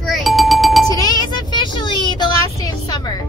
Great. Today is officially the last day of summer.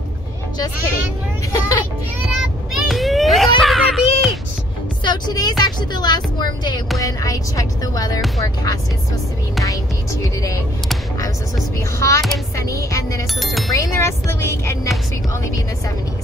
Just kidding. we're going to the beach. We're going to the beach. So today's actually the last warm day. When I checked the weather forecast, it's supposed to be 92 today. Um, so it's supposed to be hot and sunny, and then it's supposed to rain the rest of the week, and next week only be in the 70s.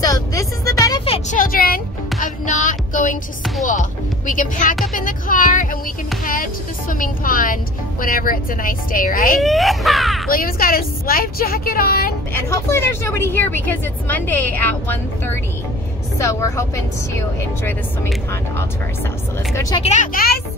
So this is the benefit, children, of not going to school. We can pack up in the car and we can head to the swimming pond whenever it's a nice day, right? Yeah. William's got his life jacket on, and hopefully there's nobody here because it's Monday at 1.30. So we're hoping to enjoy the swimming pond all to ourselves. So let's go check it out, guys.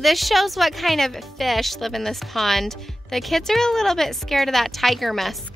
This shows what kind of fish live in this pond. The kids are a little bit scared of that tiger musk.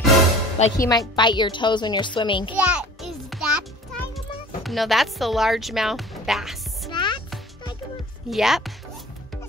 Like he might bite your toes when you're swimming. Yeah, is that tiger musk? No, that's the largemouth bass. That's tiger musk? Yep.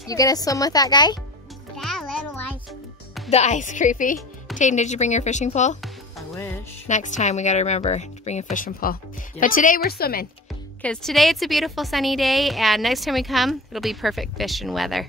You gonna swim with that guy? That little ice cream. The ice creepy. Tayden, did you bring your fishing pole? I wish. Next time we gotta remember to bring a fishing pole. But today we're swimming. Because today it's a beautiful sunny day and next time we come, it'll be perfect fishing weather.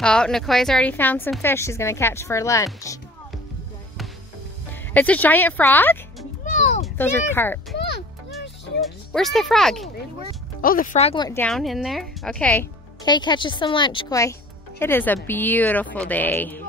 Oh, Nikoi's already found some fish she's gonna catch for lunch. It's a giant frog? No. Those are carp. Where's the frog? Oh, the frog went down in there? Okay. Okay, catch us some lunch, Koi. It is a beautiful day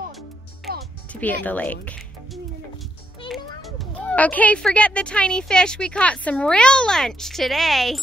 to be at the lake. Okay, forget the tiny fish. We caught some real lunch today.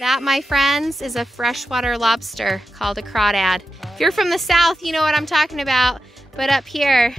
That, my friends, is a freshwater lobster called a crawdad. If you're from the south, you know what I'm talking about. But up here,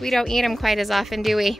we don't eat them quite as often, do we?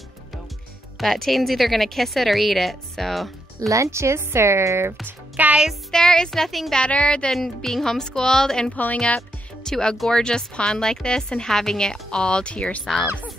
But Tane's either gonna kiss it or eat it, so lunch is served. Guys, there is nothing better than being homeschooled and pulling up to a gorgeous pond like this and having it all to yourselves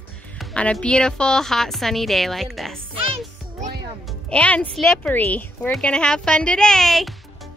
on a beautiful, hot, sunny day like this. And slippery. And slippery. We're gonna have fun today.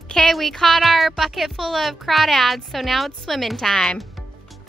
Okay, we caught our bucket full of crawdads, so now it's swimming time.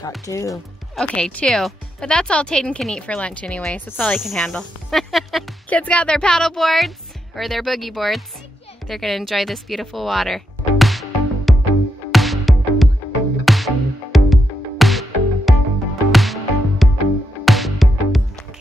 Got two. Okay, two. But that's all Tayden can eat for lunch anyway, so it's all he can handle. Kids got their paddle boards or their boogie boards. They're gonna enjoy this beautiful water.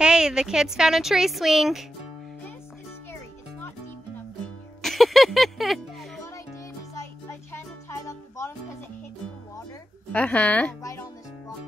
Okay, the kids found a tree swing. This is scary. It's not deep enough right here. So what I did is I, I kind of tied up the bottom because it hits the water. Uh-huh. Right on this rock.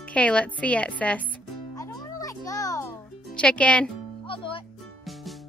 Okay, let's see it, sis. I don't want to let go. Chicken. I'll do it.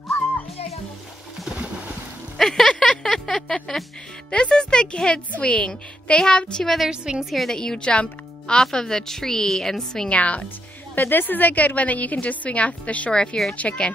Ah, there this is the kid swing. They have two other swings here that you jump off of the tree and swing out. But this is a good one that you can just swing off the shore if you're a chicken.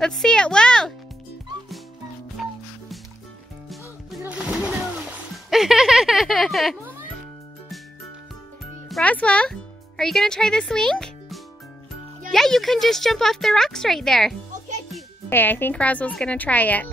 Let's see it well. Roswell, are you gonna try the swing? Yeah, you can just jump off the rocks right there. Okay, I think Roswell's gonna try it.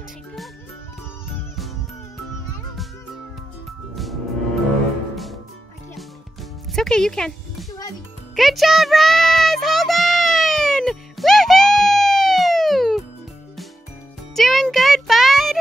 It's okay, you can. Good job, Roz! Hold on! Woohoo! Doing good, bud?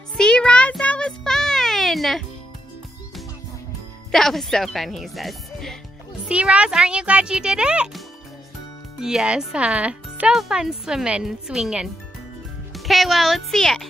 See, Roz, that was fun! That was so fun, he says. See, Roz, aren't you glad you did it? Yes, huh? So fun swimming and swinging. Okay, well, let's see it.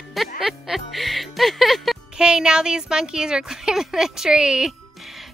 Okay, now these monkeys are climbing the tree,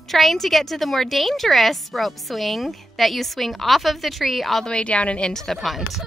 trying to get to the more dangerous rope swing that you swing off of the tree all the way down and into the pond.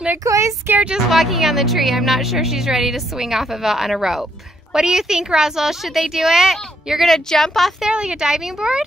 Nikoi's scared just walking on the tree. I'm not sure she's ready to swing off of it on a rope. What do you think, Roswell? Should they do it? You're gonna jump off there like a diving board?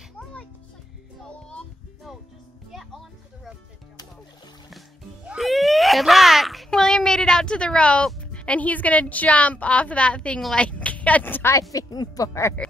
Good luck. William made it out to the rope and he's gonna jump off that thing like a diving board.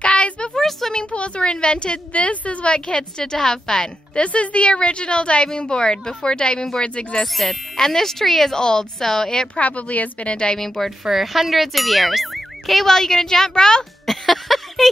Guys, before swimming pools were invented, this is what kids did to have fun. This is the original diving board before diving boards existed. And this tree is old, so it probably has been a diving board for hundreds of years. Okay, well, you gonna jump, bro?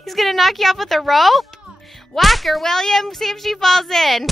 He's gonna knock you off with a rope? Whack her, William. See if she falls in.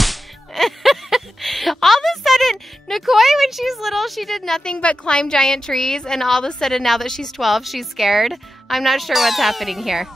All of a sudden, Nikoi, when she's little, she did nothing but climb giant trees. And all of a sudden, now that she's 12, she's scared. I'm not sure what's happening here.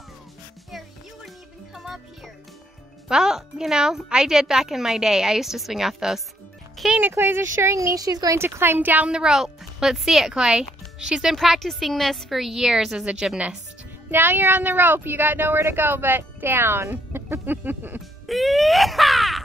You wouldn't even come up here. Well, you know, I did back in my day. I used to swing off those. Okay, Nikoi is assuring me she's going to climb down the rope. Let's see it, Koi. She's been practicing this for years as a gymnast. Now you're on the rope. You got nowhere to go but down.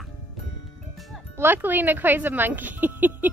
Luckily, Nikoi's a monkey.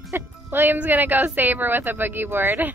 William's gonna go save her with a boogie board.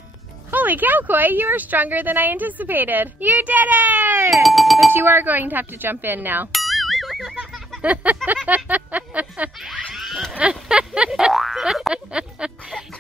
Holy cow, Koi, you are stronger than I anticipated. You did it! But you are going to have to jump in now.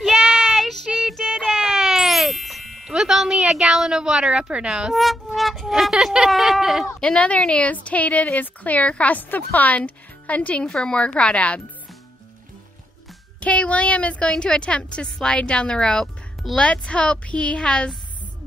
Yay, she did it! With only a gallon of water up her nose. In other news, Tayden is clear across the pond hunting for more crawdads. Okay, William is going to attempt to slide down the rope. Let's hope he has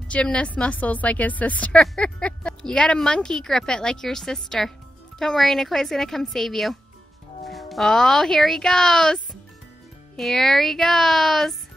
gymnast muscles like his sister. you gotta monkey grip it like your sister. Don't worry, Nikoi's gonna come save you. Oh, here he goes. Here he goes.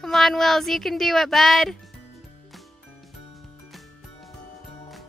Come on, Wills, you can do it, bud.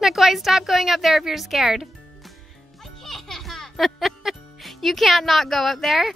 Nikoi, stop going up there if you're scared. I can't. You can't not go up there.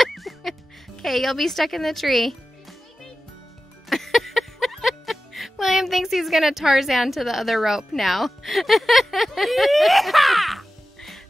Okay, you'll be stuck in the tree. William thinks he's gonna Tarzan to the other rope now.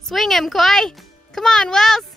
Swing him, Koi. Come on, Wells.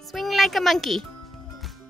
Swing like a monkey.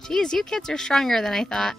Jeez, you kids are stronger than I thought.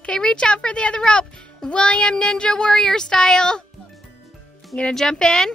Okay, reach out for the other rope. William Ninja Warrior style. You gonna jump in?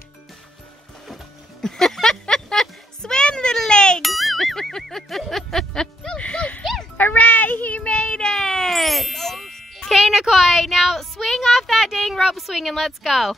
Swing and let's go.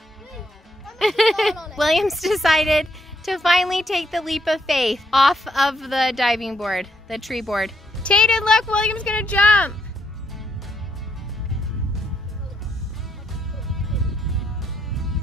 I'm just falling on it. Williams decided to finally take the leap of faith off of the diving board, the tree board. Tayden, look, William's gonna jump.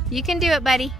You can do it, buddy.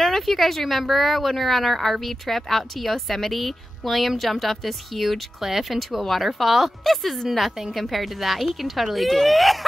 Don't know if you guys remember when we were on our RV trip out to Yosemite, William jumped off this huge cliff into a waterfall. This is nothing compared to that. He can totally do it.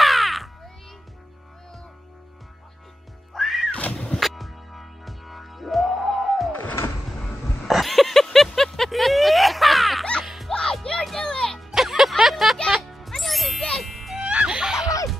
What? You do it! I do it again! I do it again!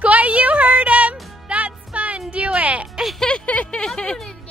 Koi, you heard him. That's fun. Do it.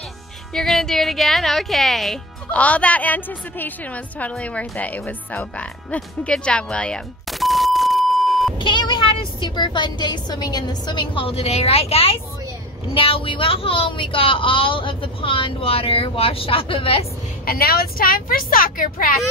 doing it again. You're gonna do it again? Okay. All that anticipation was totally worth it. It was so fun. Good job, William. Okay, we had a super fun day swimming in the swimming hole today, right guys? Oh yeah. Now we went home, we got all of the pond water washed off of us, and now it's time for soccer practice.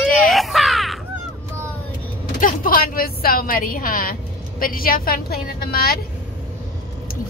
The pond was so muddy, huh? But did you have fun playing in the mud?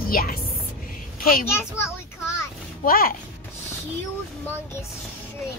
Yes. Okay, Guess what we caught? what? humongous shrimp.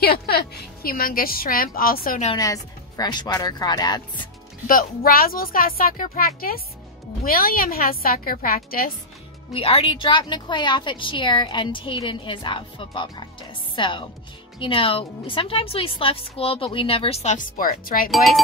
Yeah, humongous shrimp, also known as freshwater crawdads. But Roswell's got soccer practice. William has soccer practice. We already dropped Nikoi off at cheer, and Tayden is at football practice. So, you know, sometimes we slough school, but we never slough sports, right, boys?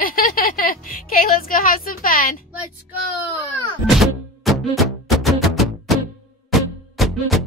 okay, let's go have some fun. Let's go.